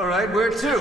All right, where to?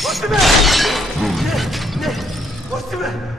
What's the matter? What's the matter?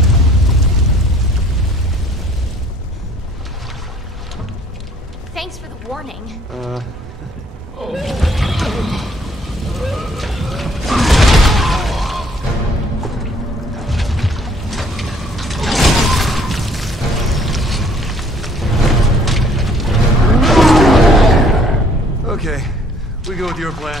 Go with your plan.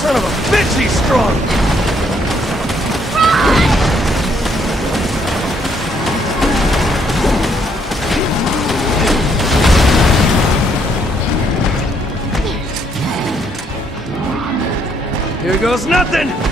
Son of a bitch, he's strong! Here goes nothing!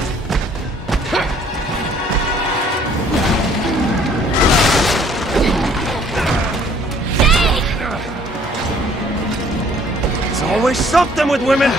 Always something with women!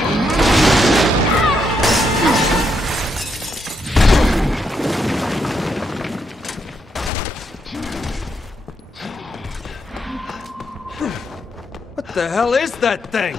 What the hell is that thing?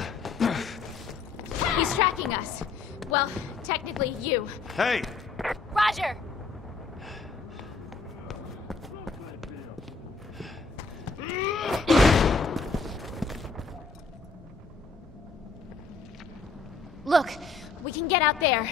He's tracking us. Well, technically you. Hey, Roger! Look, we can get out there.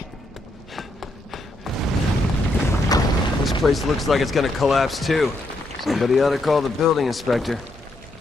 this place looks like it's gonna collapse too. Somebody ought to call the building inspector.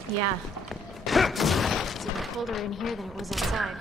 Yeah. It's even colder in here than it was outside.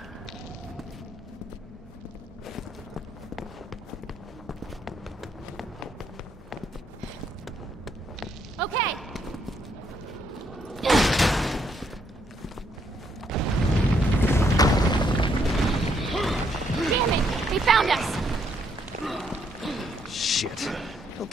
Okay.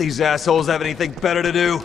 These assholes have anything better to do?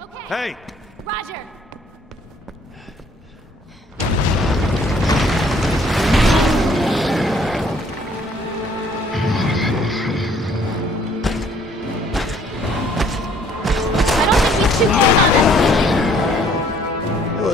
Okay. Hey! Roger!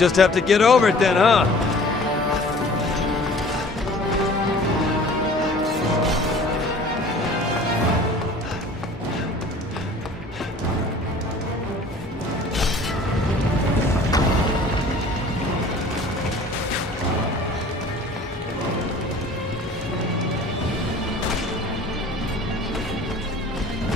Just have to get over it then, huh?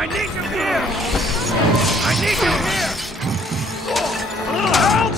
I need you here! I need you here! Help!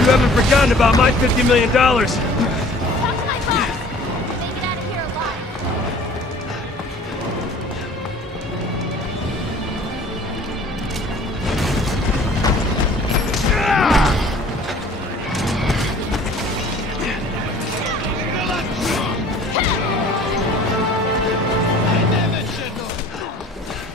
You haven't forgotten about my $50 million.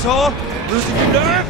asshole! Losing your nerve?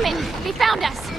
Damn it! They found us!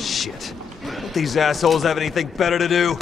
Shit. Don't these assholes have anything better to do?